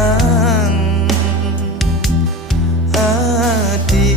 datang Adi